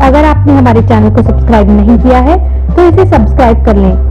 अगर आपने हमारे चैनल को सब्सक्राइब नहीं किया है तो इसे सब्सक्राइब कर लें।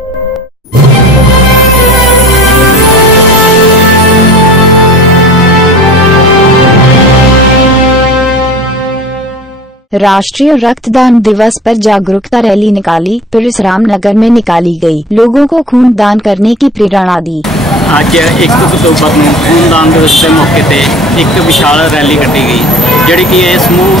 राष्ट्रीय रक्तदान दिवस पर जागरूकता रैली निकाली पुलिस रामनगर में निकाली गई। लोगों को खून दान करने की प्रेरणा दी। आज एक अक्टूबर खून दान दिवस के मौके पे एक विशाल रैली कटी गई। ਜਿਹੜੀ ਕਿ ਇਹ ਸਮੂਹ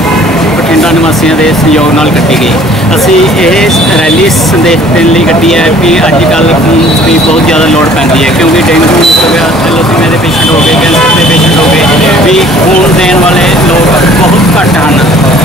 ਬਠਿੰਡਾ ਨਿਵਾਸੀਆਂ ਦੇ ਸਹਿਯੋਗ ਨਾਲ ਕੱਢੀ ਗਈ। ਅਸੀਂ ਇਹ ਰੈਲੀ ਸੰਦੇਸ਼ ਦੇਣ ਲਈ ਕੱਢੀ ਹੈ ਕਿ ਅੱਜ ਕੱਲ੍ਹ ਖੂਨ ਦੀ ਬਹੁਤ ਜ਼ਿਆਦਾ ਲੋੜ ਪੈਂਦੀ ਹੈ ਕਿਉਂਕਿ ਡੇਂਗੂ ਹੋ ਗਿਆ, ਥੈਲੇਸੀਮੀਆ ਦੇ ਪੇਸ਼ੈਂਟ ਹੋ ਗਏ, ਕੈਂਸਰ ਦੇ ਪੇਸ਼ੈਂਟ ਹੋ ਗਏ, ਵੀ ਖੂਨ ਦੇਣ ਵਾਲੇ ਲੋਕ ਬਹੁਤ ਘੱਟ ਹਨ।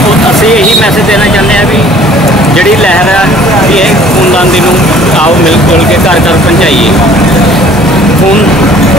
ਉਹ ਅਸੀਂ ਇਹੀ ਮੈਸੇਜ ਦੇਣਾ ਚਾਹੁੰਦੇ ਹਾਂ ਵੀ ਜਿਹੜੀ ਲਹਿਰ ਹੈ ਵੀ ਇਹ ਖੂਨਦਾਨ ਦੀ ਨੂੰ ਆਓ ਮਿਲ ਜੁਲ ਕੇ ਘਰ ਘਰ ਪਹੁੰਚਾਈਏ। ਖੂਨ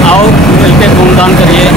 ਆਓ, ਮਿਲ ਕੇ ਖੂਨਦਾਨ ਕਰੀਏ।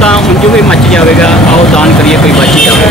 ਤਾਂ ਉਂਝ ਵੀ ਮੱਚ ਜਾਵੇਗਾ ਆਓ ਦਾਨ ਕਰੀਏ ਕੋਈ ਬਚ ਜਾਵੇ।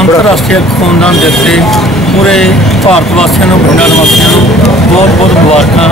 ਅੰਤਰਰਾਸ਼ਟਰੀ ਖੂਨਦਾਨ ਦਿਵਸ ਤੇ ਪੂਰੇ ਭਾਰਤ ਵਾਸੀਆਂ ਨੂੰ ਪਿੰਡਾਂ ਨਿਵਾਸੀਆਂ ਨੂੰ ਬਹੁਤ ਬਹੁਤ ਮੁਬਾਰਕਾਂ।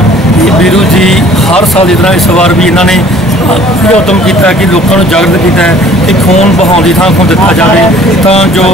ਵੀਰੂ ਜੀ ਹਰ ਸਾਲ ਦੀ ਤਰ੍ਹਾਂ ਇਸ ਵਾਰ ਵੀ ਇਹਨਾਂ ਨੇ ਉਦਮ ਕੀਤਾ ਕਿ ਲੋਕਾਂ ਨੂੰ ਜਾਗਰਤ ਕੀਤਾ ਹੈ ਕਿ ਖੂਨ ਬਹਾਉਣ ਦੀ ਥਾਂ ਖੂਨ ਦਿੱਤਾ ਜਾਵੇ। ਤਾਂ ਜੋ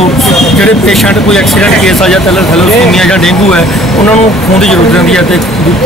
ਜਿਹੜੇ ਪੇਸ਼ੈਂਟ ਕੋਈ ਐਕਸੀਡੈਂਟ ਕੇਸ ਆ ਜਾਂ ਥੈਲੇਸੀਮੀਆ ਜਾਂ ਡੇਂਗੂ ਹੈ ਉਹਨਾਂ ਨੂੰ ਖੂਨ ਦੀ ਜ਼ਰੂਰਤ ਰਹਿੰਦੀ ਹੈ ਤੇ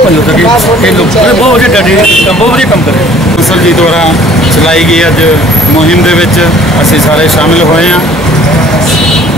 ਭੱਜ ਹੋ ਸਕੇ। ਇਹ ਲੋਕ ਬਹੁਤ ਵਧੀਆ ਡੈਡੀ ਬਹੁਤ ਵਧੀਆ ਕੰਮ ਕਰ। ਰਹੇ ਹੈ ਕੌਂਸਲ ਜੀ ਦੁਆਰਾ ਚਲਾਈ ਗਈ ਅੱਜ ਮੁਹਿੰਮ ਦੇ ਵਿੱਚ ਅਸੀਂ ਸਾਰੇ ਸ਼ਾਮਿਲ ਹੋਏ ਹਾਂ।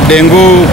ਡੇਂਗੂ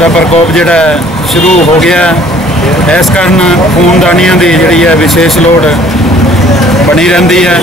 ਦਾ ਪ੍ਰਕੋਪ ਜਿਹੜਾ ਹੈ, ਸ਼ੁਰੂ ਹੋ ਗਿਆ ਇਸ ਕਾਰਨ ਖੂਨਦਾਨੀਆਂ ਦੀ ਜਿਹੜੀ ਹੈ ਵਿਸ਼ੇਸ਼ ਲੋੜ ਬਣੀ ਰਹਿੰਦੀ ਹੈ।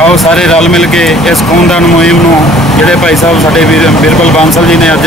ਆਓ ਸਾਰੇ ਰਲ ਮਿਲ ਕੇ ਇਸ ਖੂਨਦਾਨ ਮੁਹਿੰਮ ਨੂੰ ਜਿਹੜੇ ਭਾਈ ਸਾਹਿਬ ਸਾਡੇ ਵੀਰ ਬਿਰਬਲ ਬਾਂਸਲ ਜੀ ਨੇ ਅੱਜ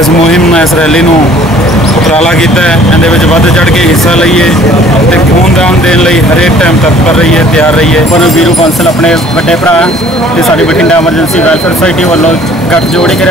ਇਸ ਮੁਹਿੰਮ ਨੂੰ ਇਸ ਰੈਲੀ ਨੂੰ ਉਪਰਾਲਾ ਕੀਤਾ ਹੈ। ਇਹਦੇ ਵਿੱਚ ਵੱਧ ਚੜ ਕੇ ਹਿੱਸਾ ਲਈਏ ਤੇ ਖੂਨਦਾਨ ਦੇਣ ਲਈ ਹਰੇਕ ਟਾਈਮ ਤਤਪਰ ਰਹੀਏ, ਤਿਆਰ ਰਹੀਏ। ਪਰ ਵੀਰੂ ਬੰਸਲ ਆਪਣੇ ਵੱਡੇ ਭਰਾ ਤੇ ਸਾਡੀ ਬਠਿੰਡਾ ਐਮਰਜੈਂਸੀ ਵੈਲਫੇਅਰ ਸੁਸਾਇਟੀ ਵੱਲੋਂ ਗੱਠ ਜੋੜ ਕੇ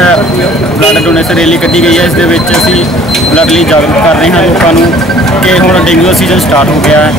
ਬਲੱਡ ਡੋਨੇਸ਼ਨ ਰੈਲੀ ਕੱਢੀ ਗਈ ਹੈ। ਇਸ ਦੇ ਵਿੱਚ ਅਸੀਂ ਬਲੱਡ ਲਈ ਜਾਗਰੂਕ ਕਰ ਰਹੇ ਹਾਂ। ਲੋਕਾਂ ਨੂੰ ਕਿ ਹੁਣ ਡੇਂਗੂ ਦਾ ਸੀਜ਼ਨ ਸਟਾਰਟ ਹੋ ਗਿਆ ਹੈ।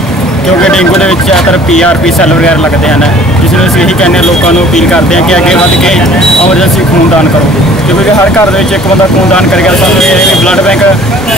ਕਿਉਂਕਿ ਡੇਂਗੂ ਦੇ ਵਿੱਚ ਜ਼ਿਆਦਾਤਰ ਪੀਆਰਪੀ ਸੈੱਲ ਵਗੈਰਾ ਲੱਗਦੇ ਹਨ ਜਿਸ ਨੂੰ ਅਸੀਂ ਇਹੀ ਕਹਿੰਦੇ ਹਾਂ ਲੋਕਾਂ ਨੂੰ ਅਪੀਲ ਕਰਦੇ ਹਾਂ ਕਿ ਅੱਗੇ ਵੱਧ ਕੇ ਐਮਰਜੈਂਸੀ ਖੂਨਦਾਨ ਕਰੋ ਕਿਉਂਕਿ ਹਰ ਘਰ ਦੇ ਵਿੱਚ ਇੱਕ ਬੰਦਾ ਖੂਨਦਾਨ ਕਰੇਗਾ ਸਾਨੂੰ ਇਹ ਹੈ ਕਿ ਬਲੱਡ ਬੈਂਕ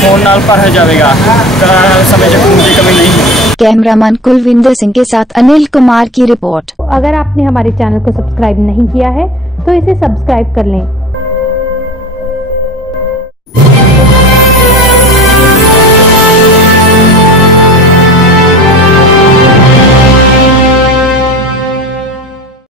ਖੂਨ ਨਾਲ ਭਰ ਜਾਵੇਗਾ ਤਾਂ ਸਮੇਂ 'ਚ ਖੂਨ ਦੀ ਕਮੀ ਨਹੀਂ ਹੋਵੇਗੀ कैमरामैन कुलविंदर सिंह के साथ अनिल कुमार की रिपोर्ट अगर आपने हमारे चैनल को सब्सक्राइब नहीं किया है तो इसे सब्सक्राइब कर लें